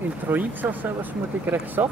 in Troïtsa zelfs dus moet ik rechtsaf.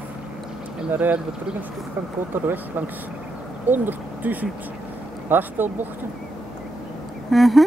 En dan rijden we terug een stuk van Koterweg langs 100.000 haarspelbochten. Mhm.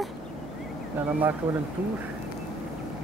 En dan maken we een tour.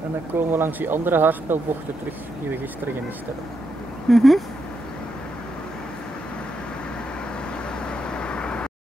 En dan komen we langs die andere haarspelbochten terug die we gisteren gemist hebben. Mhm.